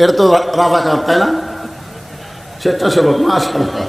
এর তো রাজাকার তাই না? স্বেচ্ছাসেবক মাশাল্লাহ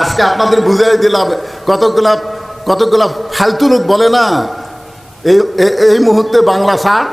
আজকে আপনাদের বুঝাই দিলাম কতগুলা কতগুলা ফালতু লোক বলে না এই এই মুহূর্তে বাংলা সার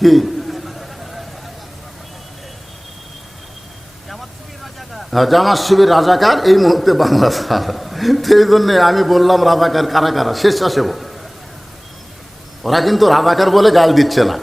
কি? হ্যাঁ, জামাত শিবির রাজাকার এই মুহূর্তে বাংলা সার এই জন্যে আমি বললাম রাজাকার কারা কারা স্বেচ্ছাসেবক। ওরা কিন্তু রাজাকার বলে গাল দিচ্ছে না।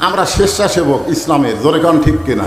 আমরা স্বেচ্ছাসেবক ইসলামের জোরে কান ঠিক কিনা?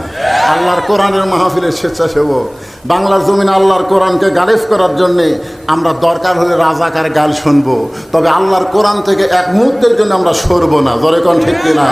আল্লাহর কোরআনের মাহফিলের স্বেচ্ছাসেবক। বাংলার জমিন আল্লাহর কোরআনকে গালেফ করার জন্যে আমরা দরকার হলে রাজাকার গাল শুনব। তবে আল্লাহর কোরআন থেকে এক মুহূর্তের জন্য আমরা সরব না, জোরে কান ঠিক কিনা?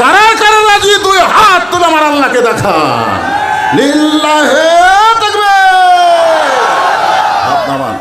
কারা কারা লাগিয়ে দুই হাত তুলে আমার আল্লাহকে দেখা লিল্লাহে তাকবীর হাত নামান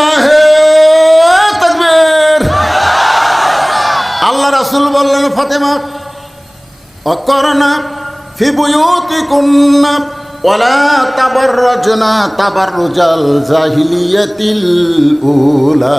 লিল্লাহে তাকবীর। আল্লাহ রাসুল বললেন, ফাতেমা, অকরনা ফি বুয়ুতিকুন্না ওয়ালা তাবাররাজনা তাবাররুজাল জাহিলিয়াতিল উলা।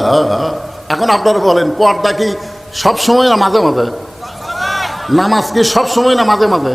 এখন আপনারা বলেন, পর্দা কি সব সময় না মাঝে মাঝে? নামাজ কি সব সময় না মাঝে মাঝে?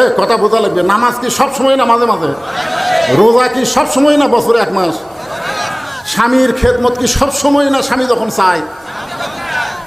এ কথা বোঝা লাগবে, নামাজ কি সব সময় না মাঝে মাঝে? রোজা কি সব সময় না বছরে এক মাস? স্বামীর খেদমত কি সব সময় না স্বামী যখন চায়?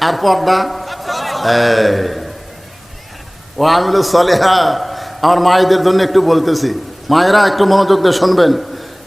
আর পর্দা? ও আমিল সলেহা, আমার মায়েদের জন্য একটু বলতেছি। মায়েরা একটু মনোযোগ দিয়ে শুনবেন,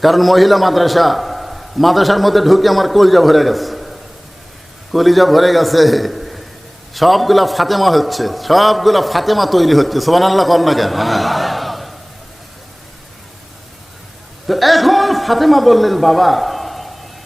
কারণ মহিলা মাদ্রাসা, মাদ্রাসার মধ্যে ঢুকে আমার কলজা ভরে গেছে। কলিজা ভরে গেছে। সবগুলা ফাতেমা হচ্ছে, সবগুলা ফাতেমা তৈরি হচ্ছে সোমান আল্লাহ কর না কেন? হ্যাঁ। তো এখন ফাতেমা বললেন, বাবা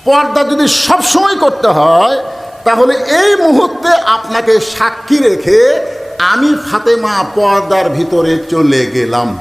পর্দা যদি সব সময় করতে হয়, তাহলে এই মুহূর্তে আপনাকে সাক্ষী রেখে আমি ফাতেমা পর্দার ভিতরে চলে গেলাম।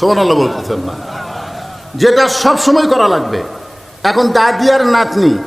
সোনাল্লাহ বলতেছেন না। যেটা সব সময় করা লাগবে। এখন দাদি আর নাতনি।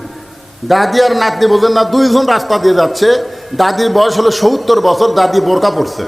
দাদি আর নাতনি বোঝেন না, দুইজন রাস্তা দিয়ে যাচ্ছে। দাদির বয়স হলো সত্তর বছর, দাদি বোরকা পড়ছে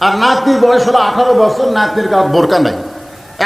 আর নাতনির বয়স হলো আঠারো বছর, নাতনির গা বোরকা নাই।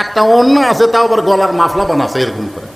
একটা অন্য আছে, তাও আবার গলার মাফলা বানাছে এরকম করে।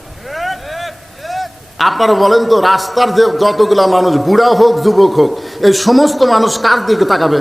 আপনারা বলেন তো, রাস্তার যে যতগুলা মানুষ, বুড়া হোক, যুবক হোক, এই সমস্ত মানুষ কার দিকে তাকাবে?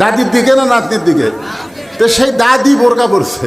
দাদির দিকে না নাতনির দিকে? তো সেই দাদি বোরকা পড়ছে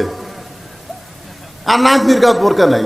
আর নাতনির গায়ে বোরকা নাই।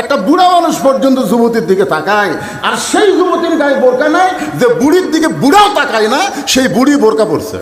একটা বুড়া মানুষ পর্যন্ত যুবতীর দিকে তাকায়, আর সেই যুবতীর গায়ে বোরকা নাই যে বুড়ির দিকে বুড়াও তাকায় না, সেই বুড়ি বোরকা পড়ছে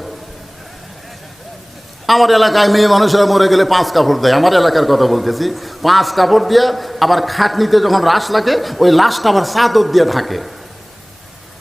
আমার এলাকায় মেয়ে মানুষেরা মরে গেলে পাঁচ কাপড় দেয়। আমার এলাকার কথা বলতেছি। পাঁচ কাপড় দিয়ে আবার খাটনিতে যখন রাস লাগে, ওই লাশটা আবার চাদর দিয়ে ঢাকে।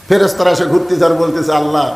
ফেরেস্তারা এসে ঘুরতে যার বলতেছে, আল্লাহ,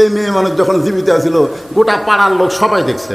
এই মেয়ে মানুষ যখন জীবিত আছিল, গোটা পাড়ার লোক সবাই দেখছে।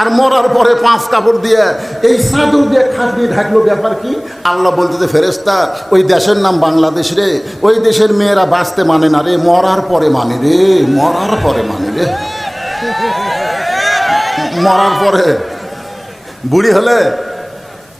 আর মরার পরে পাঁচ কাপড় দিয়ে এই চাদর দিয়ে খাটনি ঢাকলো, ব্যাপার কি? আল্লাহ বলতেছে ফেরেস্তা ওই দেশের নাম বাংলাদেশ রে। ওই দেশের মেয়েরা বাঁচতে মানে না রে, মরার পরে মানে রে, মরার পরে মানে রে। মরার পরে বুড়ি হলে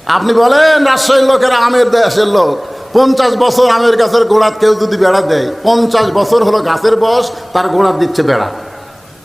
আপনি বলেন রাজশাহীর লোকেরা আমের দেশের লোক। পঞ্চাশ বছর আমের গাছের গোড়াত কেউ যদি বেড়া দেয়, পঞ্চাশ বছর হলো গাছের বয়স, তার গোড়াত দিচ্ছে বেড়া।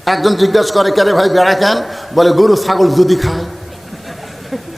একজন জিজ্ঞাসা করে, কে রে ভাই, বেড়া কেন? বলে, গরু, ছাগল যদি খায়।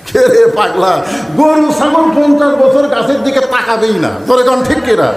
কে রে পাগলা। গরু, ছাগল পঞ্চাশ বছর গাছের দিকে তাকাবেই না। তোর এখন ঠিক কিনা?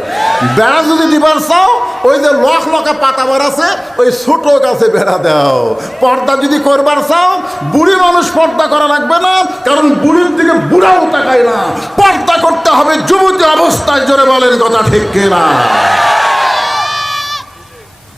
বেড়া যদি দিবার চাও, ওই যে লখ লকা পাতাবার আছে, ওই ছোট গাছে বেড়া দাও। পর্দা যদি করবার চাও, বুড়ি মানুষ পর্দা করা লাগবে না, কারণ বুড়ির দিকে বুড়াও তাকায় না। পর্দা করতে হবে যুবতী অবস্থায়, জোরে বলেন কথা ঠিক কিনা?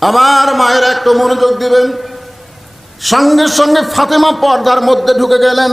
আমার মায়ের একটু মনোযোগ দিবেন। সঙ্গে সঙ্গে ফাতেমা পর্দার মধ্যে ঢুকে গেলেন।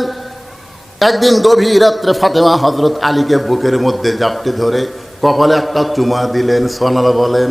একদিন গভীর রাত্রে ফাতেমা হজরত আলীকে বুকের মধ্যে জাপটে ধরে কপালে একটা চুমা দিলেন, সোনালা বলেন,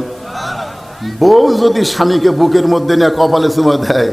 বউ যদি স্বামীকে বুকের মধ্যে নিয়ে কপালে চুমা দেয়,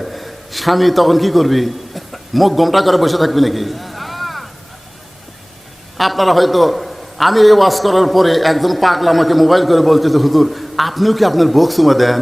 স্বামী তখন কি করবি? মুখ গোমটা করে বসে থাকবি নাকি? আপনারা হয়তো, আমি এই ওয়াশ করার পরে একজন পাগলা আমাকে মোবাইল করে বলছে যে হুজুর, আপনিও কি আপনার বুক চুমা দেন?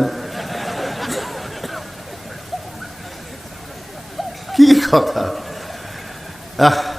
কি কথা? আহ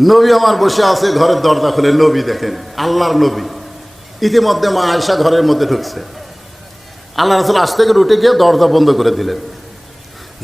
নবী আমার বসে আছে, ঘরের দরজা খুলে নবী দেখেন, আল্লাহর নবী। ইতিমধ্যে মা আয়সা ঘরের মধ্যে ঢুকছে। আল্লাহ রাসুল আজ থেকে উঠে গিয়ে দরজা বন্ধ করে দিলেন।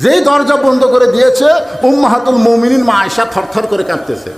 যেই দরজা বন্ধ করে দিয়েছে, উম্মাহাতুল মৌমিনিন মা আয়সা থরথর করে কাঁদতেছে।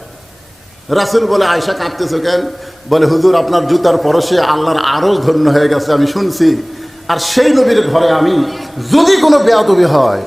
রাসুল বলে আয়সা কাঁদতেছে কেন? বলে, হুজুর, আপনার জুতার পরশে আল্লাহর আরও ধন্য হয়ে গেছে, আমি শুনছি। আর সেই নবীর ঘরে আমি যদি কোনো বেয়াদবি হয়,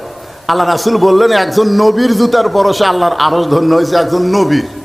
আল্লাহ রাসুল বললেন, একজন নবীর জুতার পরশে আল্লাহর আরও ধন্য হয়েছে, একজন নবীর।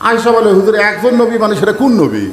আয়সা বলে, হুজুর, একজন নবী মানে সেটা কোন নবী?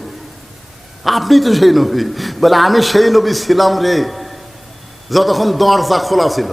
আপনি তো সেই নবী। বলে, আমি সেই নবী ছিলাম রে, যতক্ষণ দরজা খোলা ছিল।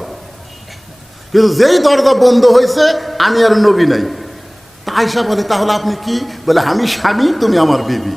কিন্তু যেই দরজা বন্ধ হয়েছে, আমি আর নবী নাই। আয়সা বলে, তাহলে আপনি কি? বলে, আমি স্বামী, তুমি আমার বিবি।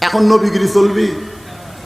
এখন নবীগিরি চলবি?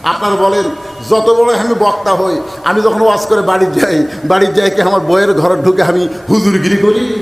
আপনার বলেন, যত বড় আমি বক্তা হই, আমি যখন ওয়াজ করে বাড়ি যাই বাড়ির যাই কি আমার বইয়ের ঘরে ঢুকে আমি হুজুরগিরি করি?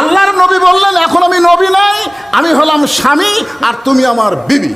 আল্লাহর নবী বললেন, এখন আমি নবী নাই, আমি হলাম স্বামী আর তুমি আমার বিবি।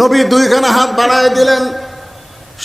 নবী দুইখানা হাত বাড়ায় দিলেন।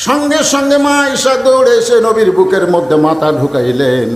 সঙ্গে সঙ্গে মা ঈশা দৌড়ে এসে নবীর বুকের মধ্যে মাথা ঢুকাইলেন।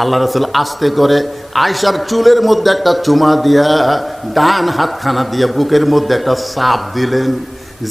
আল্লাহ রসুল আস্তে করে আয়সার চুলের মধ্যে একটা চুমা দিয়া, ডান হাতখানা দিয়ে বুকের মধ্যে একটা চাপ দিলেন।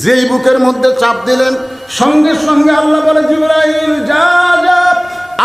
যেই বুকের মধ্যে চাপ দিলেন, সঙ্গে সঙ্গে আল্লাহ বলে, জিব্রাইল, যা যা,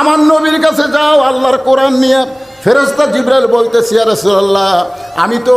আমার নবীর কাছে যাও, আল্লাহর কোরআন নিয়ে ফেরেস্তা জিব্রাইল বলতেছি আর রাসূলুল্লাহ, আমি তো,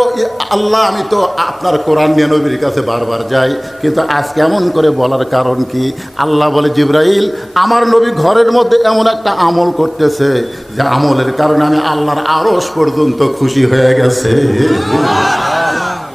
আল্লাহ, আমি তো আপনার কোরআন নিয়ে নবীর কাছে বারবার যাই, কিন্তু আজ কেমন করে বলার কারণ কি? আল্লাহ বলে, জিব্রাইল, আমার নবী ঘরের মধ্যে এমন একটা আমল করতেছে, যে আমলের কারণে আমি আল্লাহর আরস পর্যন্ত খুশি হয়ে গেছে।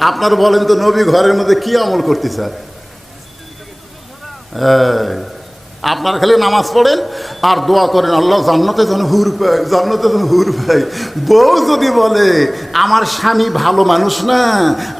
আপনার বলেন তো, নবী ঘরের মধ্যে কি আমল করতে স্যার আপনার খালি নামাজ পড়েন আর দোয়া করেন, আল্লাহ জান্নাতে যেন হুর পাই জান্নাতে যেন হুর পাই বউ যদি বলে, আমার স্বামী ভালো মানুষ না,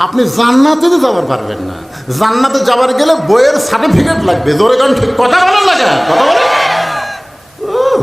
আপনি জান্নাতে তো যাবার পারবেন না। জান্নাতে যাবার গেলে বইয়ের সার্টিফিকেট লাগবে। জোরে কারণ ঠিক, কথা বলেন না কথা বলেন।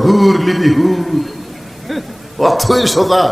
হুর লিবি হুর। অথই সোজা।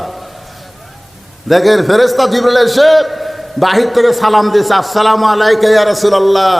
দেখেন ফেরেস্তা জিবরাল এসে বাহির থেকে সালাম দিয়েছে, আসসালামু আলাইকা ইয়া রাসূলুল্লাহ।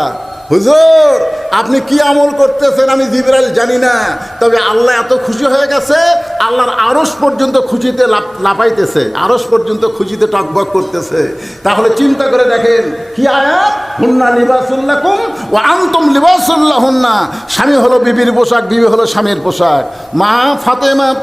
হুজুর আপনি কি আমল করতেছেন আমি জিবরাইল জানি না। তবে আল্লাহ এত খুশি হয়ে গেছে, আল্লাহর আরস পর্যন্ত খুশিতে লাপ- লাপাইতেছে আরস পর্যন্ত খুশিতে টকবক করতেছে। তাহলে চিন্তা করে দেখেন, কি আয়াত? হুন্না লিবাসুল্লাকুম ও আন্তম লিবাসুল্লাহ হুন্না স্বামী হলো বিবির পোশাক, বিবি হলো স্বামীর পোশাক। মা ফাতেমা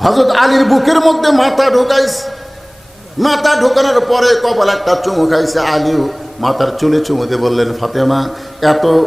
হজরত আলীর বুকের মধ্যে মাথা ঢুকাইছে মাথা ঢোকানোর পরে কপাল একটা চুমু খাইছে আলিও। মাথার চুলে চুমুতে বললেন, ফাতেমা, এত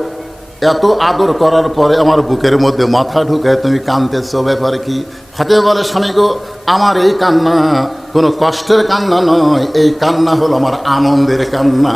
এত আদর করার পরে আমার বুকের মধ্যে মাথা ঢুকায় তুমি কানতেছ ব্যাপারে কি? ফাতেমা বলে, স্বামী গো, আমার এই কান্না কোনো কষ্টের কান্না নয়, এই কান্না হলো আমার আনন্দের কান্না।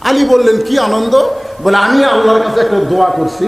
আলী বললেন, কি আনন্দ? বলে, আমি আল্লাহর কাছে একটা দোয়া করছি,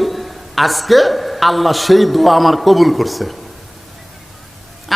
আজকে আল্লাহ সেই দোয়া আমার কবুল করছে।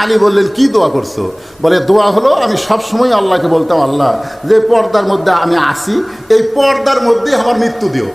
আলী বললেন, কি দোয়া করছ? বলে, দোয়া হলো আমি সব সময় আল্লাহকে বলতাম, আল্লাহ, যে পর্দার মধ্যে আমি আসি, এই পর্দার মধ্যে আমার মৃত্যু দিও।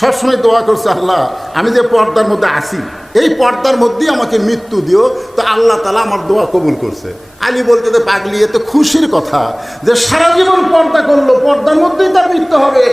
সবসময় দোয়া করছে, আল্লাহ, আমি যে পর্দার মধ্যে আসি, এই পর্দার মধ্যেই আমাকে মৃত্যু দিও, তো আল্লাহ তালা আমার দোয়া কবুল করছে। আলী বলতে, যে পাগলি, এ তো খুশির কথা যে সারা জীবন পর্দা করল, পর্দার মধ্যেই তার মৃত্যু হবে।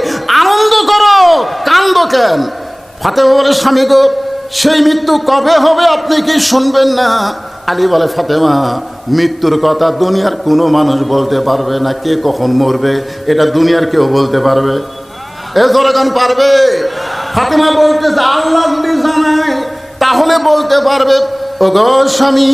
আনন্দ করো, কান্দ কেন? বলে, স্বামী গো সেই মৃত্যু কবে হবে আপনি কি শুনবেন না? আলী বলে, ফাতেমা, মৃত্যুর কথা দুনিয়ার কোনো মানুষ বলতে পারবে না, কে কখন মরবে, এটা দুনিয়ার কেউ বলতে পারবে। এ জোরগান পারবে? ফাতেমা বলতেছে আল্লাহ জানায় তাহলে বলতে পারবে ও স্বামী,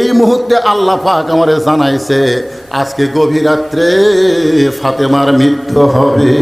এই মুহূর্তে আল্লাহ পাক আমারে জানাইছে, আজকে গভীর রাত্রে ফাতেমার মৃত্যু হবে।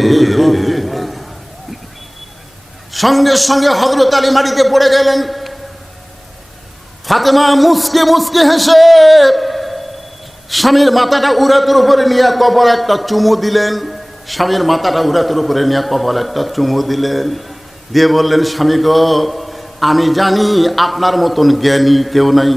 সঙ্গে সঙ্গে হজরত আলী মাটিতে পড়ে গেলেন। ফাতেমা মুসকে মুসকে হেসে স্বামীর মাথাটা উড়াতের উপরে নিয়ে কবর একটা চুমু দিলেন। স্বামীর মাথাটা উড়াতের উপরে নিয়ে কবর একটা চুমু দিলেন। দিয়ে বললেন, স্বামী গো, আমি জানি আপনার মতন জ্ঞানী কেউ নাই।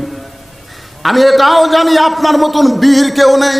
আমি এটাও জানি আপনার মতন বীর কেউ নেই।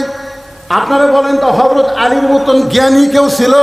আপনারা বলেন তো হজরত আলীর মতন জ্ঞানী কেউ ছিল?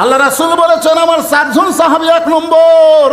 আল্লাহ রাসুল বলেছেন, আমার চারজন সাহাবি এক নম্বর,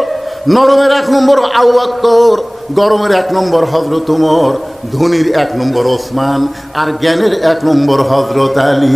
নরমের এক নম্বর আউ আক্কর গরমের এক নম্বর হজরত উমর, ধনির এক নম্বর ওসমান, আর জ্ঞানের এক নম্বর হজরত আলী।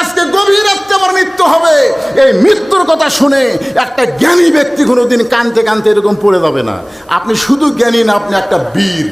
আজকে গভীর রাত্রে আমার মৃত্যু হবে। এই মৃত্যুর কথা শুনে একটা জ্ঞানী ব্যক্তি কোনোদিন কানতে কানতে এরকম পড়ে যাবে না। আপনি শুধু জ্ঞানী না, আপনি একটা বীর।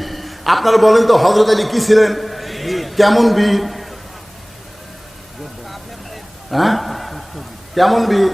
আপনারা বলেন তো হজরত আলী কি ছিলেন? কেমন বীর? হ্যাঁ? কেমন বীর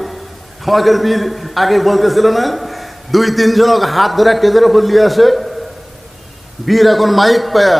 আমাকে বীর আগে বলতেছিল না, দুই তিনজন ওকে হাত ধরে টেজের ওপর নিয়ে আসে। বীর এখন মাইক পায়া,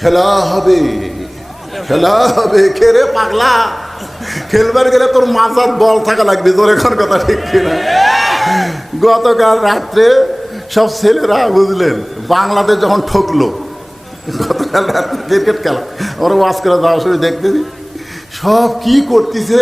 খেলা হবে খেলা হবে খেরে পাগলা? খেলবার গেলে তোর মাথার বল থাকা লাগবে তোর এখন কথা ঠিক কিনা? গতকাল রাত্রে সব ছেলেরা বুঝলেন, বাংলাদেশ যখন ঠকলো, গতকাল রাত্রে ক্রিকেট খেলা ওরা ওয়াজ করে যাওয়ার সময় দেখতে দিই সব কি করতেছে?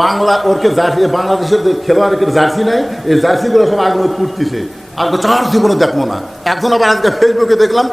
বাংলা ওরকে জার্সি বাংলাদেশের যে খেলোয়াড়ের জার্সি নাই এই জার্সিগুলো সব আগুনে পুড়তেছে আর চার জীবনে দেখব না। একজন আবার আজকে ফেসবুকে দেখলাম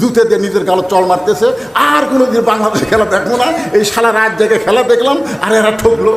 জুতে দিয়ে নিজের গালো চল মারতেছে। আর কোনো দিন বাংলাদেশের খেলা দেখব না। এই সারা রাত জেগে খেলা দেখলাম, আর এরা ঠকলো।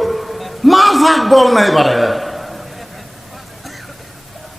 মাঝাক বল নাই এবারে।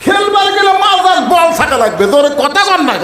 খেলবার গেলে মাঝাক বল থাকা লাগবে। তোর কথা কর না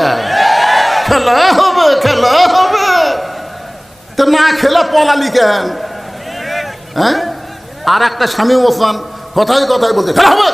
খেলা হবে খেলা হবে। তো না খেলে পলালি কেন? হ্যাঁ? আর একটা স্বামী ওসমান কথায় কথায় বলতে, খেলা হবে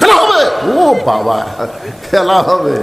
খেলা হবে। ও বাবা, খেলা হবে।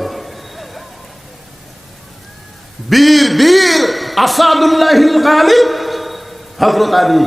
বীর বীর, আসাদুল্লাহিল গালিব হজরত আলী।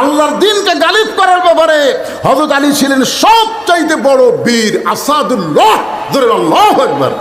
আল্লাহর দিনকে গালিব করার ব্যাপারে হজরত আলী ছিলেন সবচাইতে বড় বীর, আসাদুল্লাহ। ধরে আল্লাহ একবার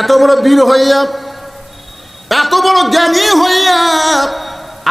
এত বড় বীর হইয়া, এত বড় জ্ঞানী হইয়া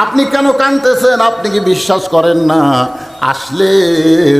আপনি কেন কানতেছেন আপনি কি বিশ্বাস করেন না? আসলে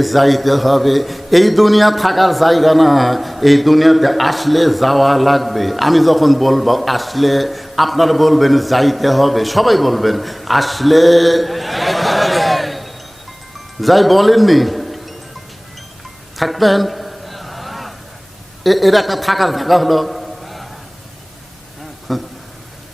যাইতে হবে। এই দুনিয়া থাকার জায়গা না। এই দুনিয়াতে আসলে যাওয়া লাগবে। আমি যখন বলব আসলে, আপনারা বলবেন যাইতে হবে। সবাই বলবেন আসলে। যাই বলেননি। থাকবেন? এর একটা থাকার জায়গা হলো।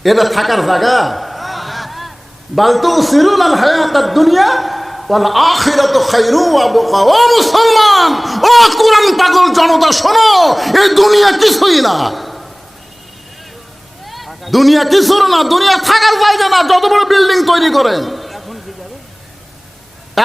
এটা থাকার জায়গা? বিল্ডিং তৈরি করেন।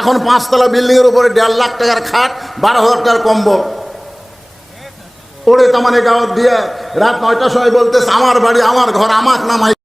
এখন পাঁচতলা উপরে দেড় লাখ টাকার খাট, বারো হাজার টাকার কম্বল। ওরে তামানে গাঁত দিয়ে রাত নয়টার সময় বলতেছে, আমার বাড়ি, আমার ঘর আমাক নামাই